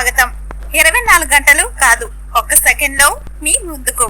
స్వాగతం. ఇరవై నాలుగు గంటలు కాదు ఒక్క సెకండ్లో మీ ముందుకు.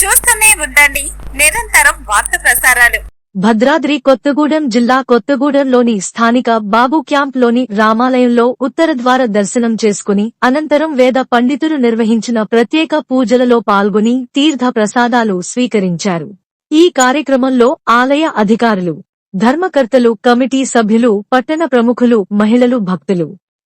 చూస్తూనే ఉండండి నిరంతరం వార్త ప్రసారాలు. భద్రాద్రి కొత్తగూడెం జిల్లా కొత్తగూడెంలోని స్థానిక బాబు క్యాంప్లోని రామాలయంలో ఉత్తర ద్వార దర్శనం చేసుకుని అనంతరం వేద పండితులు నిర్వహించిన ప్రత్యేక పూజలలో పాల్గొని తీర్థ ప్రసాదాలు స్వీకరించారు. ఈ కార్యక్రమంలో ఆలయ అధికారులు ధర్మకర్తలు కమిటీ సభ్యులు పట్టణ ప్రముఖులు మహిళలు భక్తులు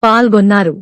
పాల్గొన్నారు.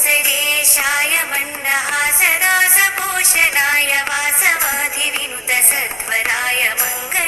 कोसरेशाय मण्डहासदासपोषणाय वासवाधिविनुतसत्वराय मङ्गलम् चारु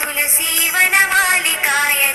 तुलसीवनमालिकाय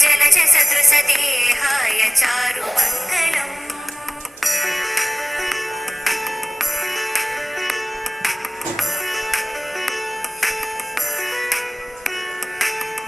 जलज सदृशदेहाय चारुमङ्गलम्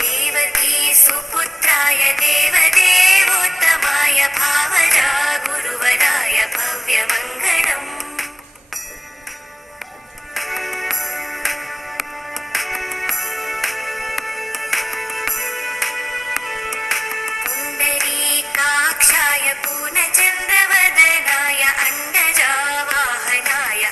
देवकी सुपुत्राय देवदेवोत्तमाय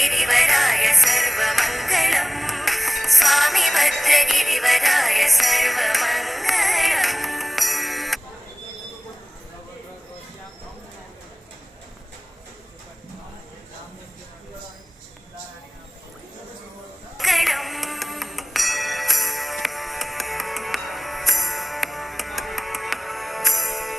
भद्रगिरिवराय सर्वमङ्गलम्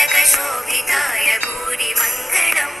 हारकटकशोभिताय भूरिमङ्गलम्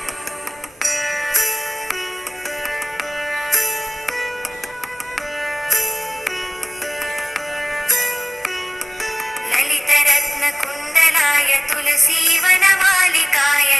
ललितरत्नकुण्डलाय तुलसीवनमालिकाय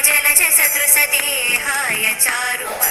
जलज सदृशदेहाय चारुमङ्गलम्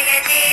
Friday.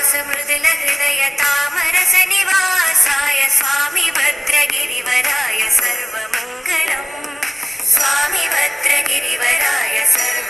मृदुल हृदय तामरस निवासाय स्वामि भद्रगिरिवराय सर्वमङ्गलम् स्वामि भद्रगिरिवराय सर्व